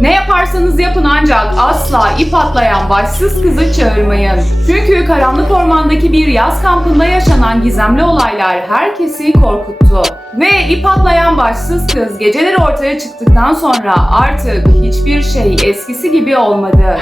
Ne yaparsanız yapın ancak asla ip atlayan başsız kızı çağırmayın. Çünkü karanlık ormandaki bir yaz kampında yaşanan gizemli olaylar herkesi korkuttu. Ve ip atlayan başsız kız geceleri ortaya çıktıktan sonra artık hiçbir şey eskisi gibi olmadı.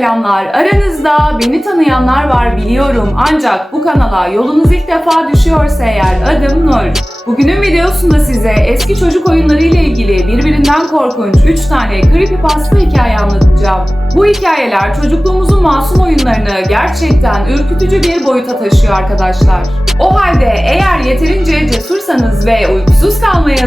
Selamlar. Aranızda beni tanıyanlar var biliyorum. Ancak bu kanala yolunuz ilk defa düşüyorsa eğer adım Nur. Bugünün videosunda size eski çocuk oyunları ile ilgili birbirinden korkunç 3 tane creepypasta hikaye anlatacağım. Bu hikayeler çocukluğumuzun masum oyunlarını gerçekten ürkütücü bir boyuta taşıyor arkadaşlar. O halde eğer yeterince cesursanız ve uykusuz kalmaya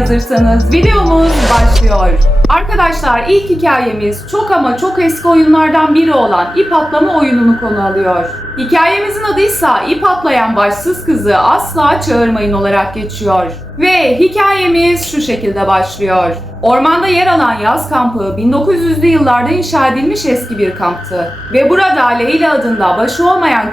hazırsanız videomuz başlıyor. Arkadaşlar ilk hikayemiz çok ama çok eski oyunlardan biri olan ip atlama oyununu konu alıyor. Hikayemizin adı ise ip atlayan başsız kızı asla çağırmayın olarak geçiyor. Ve hikayemiz şu şekilde başlıyor. Ormanda yer alan yaz kampı 1900'lü yıllarda inşa edilmiş eski bir kamptı. Ve burada Leyla adında başı olmayan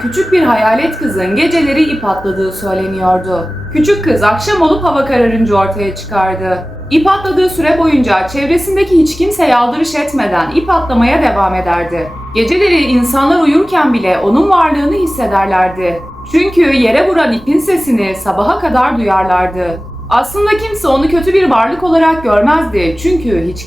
küçük bir hayalet kızın geceleri ip atladığı söyleniyordu. Küçük kız akşam olup hava kararınca ortaya çıkardı. İp atladığı süre boyunca çevresindeki hiç kimseye aldırış etmeden ip atlamaya devam ederdi. Geceleri insanlar uyurken bile onun varlığını hissederlerdi. Çünkü yere vuran ipin sesini sabaha kadar duyarlardı. Aslında kimse onu kötü bir varlık olarak görmezdi çünkü hiç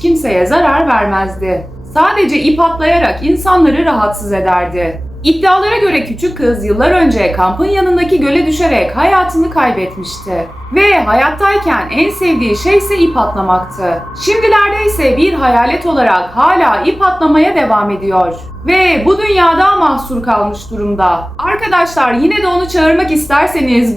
kimseye zarar vermezdi. Sadece ip atlayarak insanları rahatsız ederdi. İddialara göre küçük kız yıllar önce kampın yanındaki göle düşerek hayatını kaybetmişti. Ve hayattayken en sevdiği şey ise ip atlamaktı. Şimdilerde ise bir hayalet olarak hala ip atlamaya devam ediyor. Ve bu dünyada mahsur kalmış durumda. Arkadaşlar yine de onu çağırmak isterseniz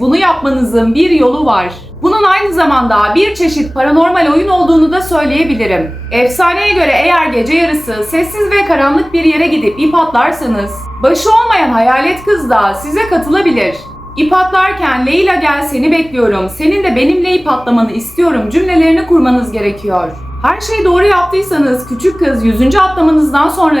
bunu yapmanızın bir yolu var. Bunun aynı zamanda bir çeşit paranormal oyun olduğunu da söyleyebilirim. Efsaneye göre eğer gece yarısı sessiz ve karanlık bir yere gidip ip atlarsanız, başı olmayan hayalet kız da size katılabilir. İp atlarken Leyla gel seni bekliyorum, senin de benimle ip atlamanı istiyorum cümlelerini kurmanız gerekiyor. Her şeyi doğru yaptıysanız küçük kız 100. atlamanızdan sonra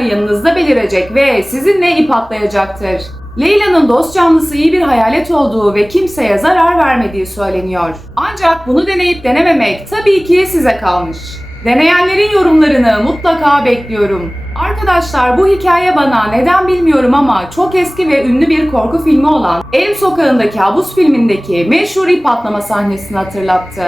yanınızda belirecek ve sizinle ip atlayacaktır. Leyla'nın dost canlısı iyi bir hayalet olduğu ve kimseye zarar vermediği söyleniyor. Ancak bunu deneyip denememek tabii ki size kalmış. Deneyenlerin yorumlarını mutlaka bekliyorum. Arkadaşlar bu hikaye bana neden bilmiyorum ama çok eski ve ünlü bir korku filmi olan Elm Sokağı'ndaki Kabus filmindeki meşhur ip atlama sahnesini hatırlattı.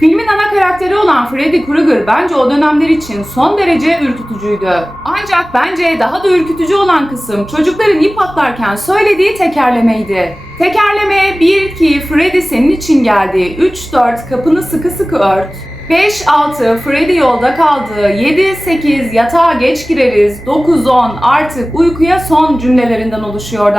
Filmin ana karakteri olan Freddy Krueger bence o dönemler için son derece ürkütücüydü. Ancak bence daha da ürkütücü olan kısım çocukların ip atlarken söylediği tekerlemeydi. Tekerleme 1-2 Freddy senin için geldi, 3-4 kapını sıkı sıkı ört, 5-6 Freddy yolda kaldı, 7-8 yatağa geç gireriz, 9-10 artık uykuya son cümlelerinden oluşuyordu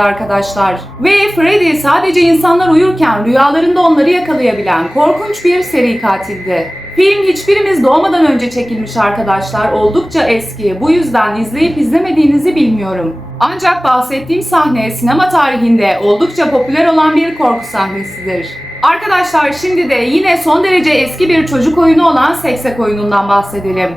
arkadaşlar. Ve Freddy sadece insanlar uyurken rüyalarında onları yakalayabilen korkunç bir seri katildi. Film hiçbirimiz doğmadan önce çekilmiş arkadaşlar. Oldukça eski. Bu yüzden izleyip izlemediğinizi bilmiyorum. Ancak bahsettiğim sahne sinema tarihinde oldukça popüler olan bir korku sahnesidir. Arkadaşlar şimdi de yine son derece eski bir çocuk oyunu olan Seksek oyunundan bahsedelim.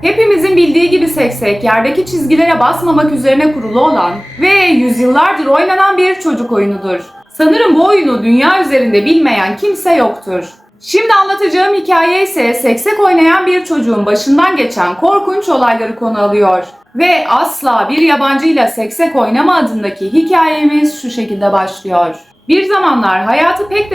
Hepimizin bildiği gibi Seksek yerdeki çizgilere basmamak üzerine kurulu olan ve yüzyıllardır oynanan bir çocuk oyunudur. Sanırım bu oyunu dünya üzerinde bilmeyen kimse yoktur. Şimdi anlatacağım hikaye ise seksek oynayan bir çocuğun başından geçen korkunç olayları konu alıyor. Ve asla bir yabancıyla seksek oynama adındaki hikayemiz şu şekilde başlıyor. Bir zamanlar hayatı pek de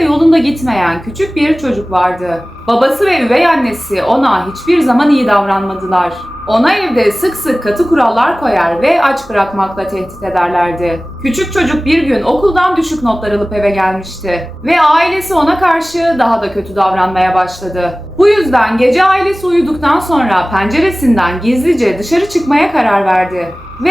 yolunda gitmeyen küçük bir çocuk vardı. Babası ve üvey annesi ona hiçbir zaman iyi davranmadılar. Ona evde sık sık katı kurallar koyar ve aç bırakmakla tehdit ederlerdi. Küçük çocuk bir gün okuldan düşük notlar alıp eve gelmişti ve ailesi ona karşı daha da kötü davranmaya başladı. Bu yüzden gece ailesi uyuduktan sonra penceresinden gizlice dışarı çıkmaya karar verdi ve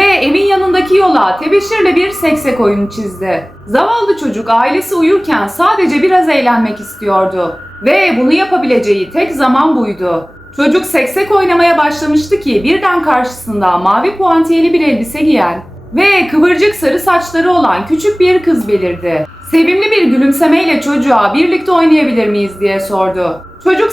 evin yanındaki yola tebeşirle bir seksek oyunu çizdi. Zavallı çocuk ailesi uyurken sadece biraz eğlenmek istiyordu ve bunu yapabileceği tek zaman buydu. Çocuk seksek oynamaya başlamıştı ki birden karşısında mavi puantiyeli bir elbise giyen Ve kıvırcık sarı saçları olan küçük bir kız belirdi. Sevimli bir gülümsemeyle çocuğa birlikte oynayabilir miyiz diye sordu. Çocuk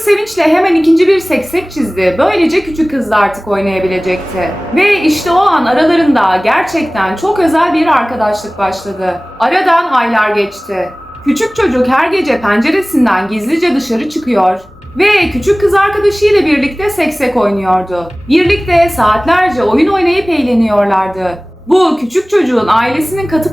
sevinçle hemen ikinci bir seksek çizdi. Böylece küçük kız da artık oynayabilecekti. Ve işte o an aralarında gerçekten çok özel bir arkadaşlık başladı. Aradan aylar geçti. Küçük çocuk her gece penceresinden gizlice dışarı çıkıyor ve küçük kız arkadaşıyla birlikte seksek oynuyordu. Birlikte saatlerce oyun oynayıp eğleniyorlardı. Bu küçük çocuğun ailesinin katı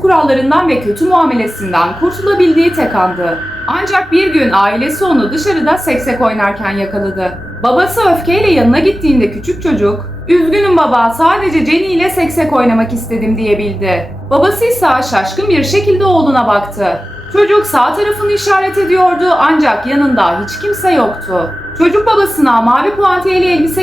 kurallarından ve kötü muamelesinden kurtulabildiği tek andı. Ancak bir gün ailesi onu dışarıda seksek oynarken yakaladı. Babası öfkeyle yanına gittiğinde küçük çocuk, "Üzgünüm baba, sadece Jenny ile seksek oynamak istedim." diyebildi. Babası ise şaşkın bir şekilde oğluna baktı. Çocuk sağ tarafını işaret ediyordu ancak yanında hiç kimse yoktu. Çocuk babasına mavi puantiyeli elbise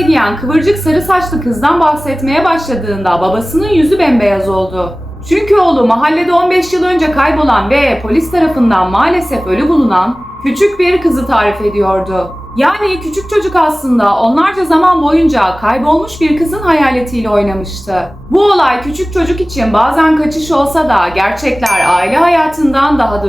giyen kıvırcık sarı saçlı kızdan bahsetmeye başladığında babasının yüzü bembeyaz oldu. Çünkü oğlu mahallede 15 yıl önce kaybolan ve polis tarafından maalesef ölü bulunan küçük bir kızı tarif ediyordu. Yani küçük çocuk aslında onlarca zaman boyunca kaybolmuş bir kızın hayaletiyle oynamıştı. Bu olay küçük çocuk için bazen kaçış olsa da gerçekler aile hayatından daha da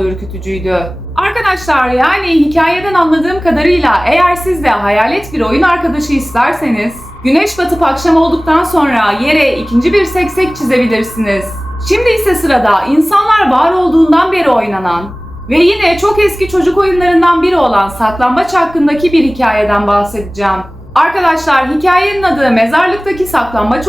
ürkütücüydü. Arkadaşlar yani hikayeden anladığım kadarıyla eğer siz de hayalet bir oyun arkadaşı isterseniz güneş batıp akşam olduktan sonra yere ikinci bir seksek çizebilirsiniz. Şimdi ise sırada insanlar var olduğundan beri oynanan ve yine çok eski çocuk oyunlarından biri olan saklambaç hakkındaki bir hikayeden bahsedeceğim. Arkadaşlar hikayenin adı mezarlıktaki saklambaç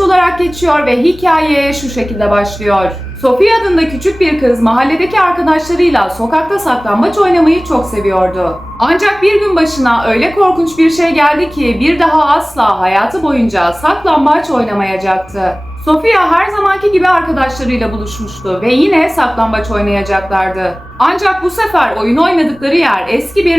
olarak geçiyor ve hikaye şu şekilde başlıyor. Sophie adında küçük bir kız mahalledeki arkadaşlarıyla sokakta saklambaç oynamayı çok seviyordu. Ancak bir gün başına öyle korkunç bir şey geldi ki bir daha asla hayatı boyunca saklambaç oynamayacaktı. Sofia her zamanki gibi arkadaşlarıyla buluşmuştu ve yine saklambaç oynayacaklardı. Ancak bu sefer oyun oynadıkları yer eski bir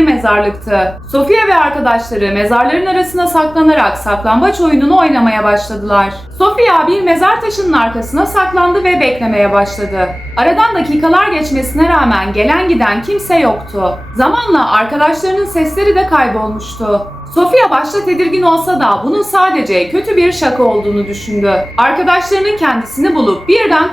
mezarlıktı. Sofia ve arkadaşları mezarların arasına saklanarak saklambaç oyununu oynamaya başladılar. Sofia bir mezar taşının arkasına saklandı ve beklemeye başladı. Aradan dakikalar geçmesine rağmen gelen giden kimse yoktu. Zamanla arkadaşlarının sesleri de kaybolmuştu. Sofia başta tedirgin olsa da bunun sadece kötü bir şaka olduğunu düşündü. Arkadaşlarının kendisini bulup birden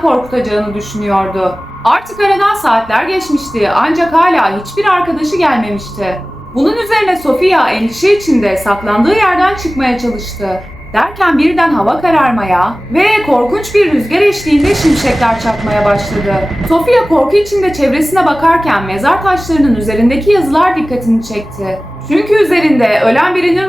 korkutacağını düşünüyordu. Artık aradan saatler geçmişti ancak hala hiçbir arkadaşı gelmemişti. Bunun üzerine Sofia endişe içinde saklandığı yerden çıkmaya çalıştı. Derken birden hava kararmaya ve korkunç bir rüzgar eşliğinde şimşekler çakmaya başladı. Sofia korku içinde çevresine bakarken mezar taşlarının üzerindeki yazılar dikkatini çekti. Çünkü üzerinde ölen birinin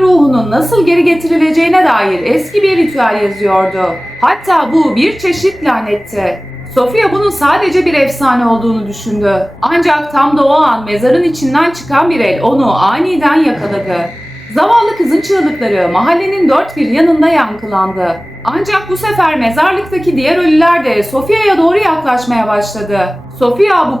ruhunun nasıl geri getirileceğine dair eski bir ritüel yazıyordu. Hatta bu bir çeşit lanetti. Sofia bunun sadece bir efsane olduğunu düşündü. Ancak tam da o an mezarın içinden çıkan bir el onu aniden yakaladı. Zavallı kızın çığlıkları mahallenin dört bir yanında yankılandı. Ancak bu sefer mezarlıktaki diğer ölüler de Sofia'ya doğru yaklaşmaya başladı. Sofia bu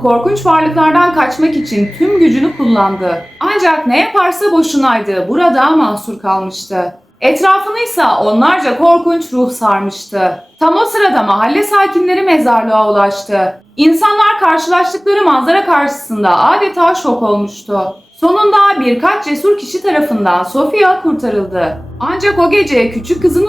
korkunç varlıklardan kaçmak için tüm gücünü kullandı. Ancak ne yaparsa boşunaydı, burada mahsur kalmıştı. Etrafını ise onlarca korkunç ruh sarmıştı. Tam o sırada mahalle sakinleri mezarlığa ulaştı. İnsanlar karşılaştıkları manzara karşısında adeta şok olmuştu. Sonunda birkaç cesur kişi tarafından Sofia kurtarıldı. Ancak o gece küçük kızın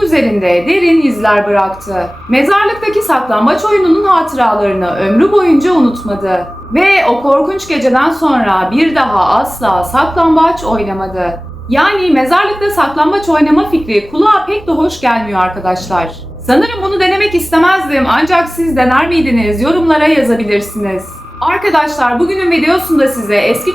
üzerinde derin izler bıraktı. Mezarlıktaki saklambaç oyununun hatıralarını ömrü boyunca unutmadı. Ve o korkunç geceden sonra bir daha asla saklambaç oynamadı. Yani mezarlıkta saklambaç oynama fikri kulağa pek de hoş gelmiyor arkadaşlar. Sanırım bunu denemek istemezdim ancak siz dener miydiniz? Yorumlara yazabilirsiniz. Arkadaşlar bugünün videosunda size eski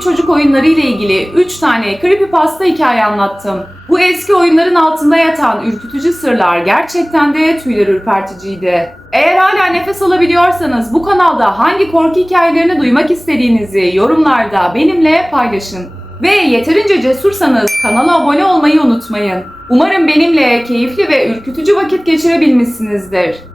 çocuk oyunları ile ilgili 3 tane creepypasta hikaye anlattım. Bu eski oyunların altında yatan ürkütücü sırlar gerçekten de tüyler ürperticiydi. Eğer hala nefes alabiliyorsanız bu kanalda hangi korku hikayelerini duymak istediğinizi yorumlarda benimle paylaşın. Ve yeterince cesursanız kanala abone olmayı unutmayın. Umarım benimle keyifli ve ürkütücü vakit geçirebilmişsinizdir.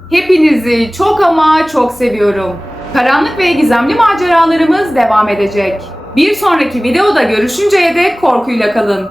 Hepinizi çok ama çok seviyorum. Karanlık ve gizemli maceralarımız devam edecek. Bir sonraki videoda görüşünceye dek korkuyla kalın.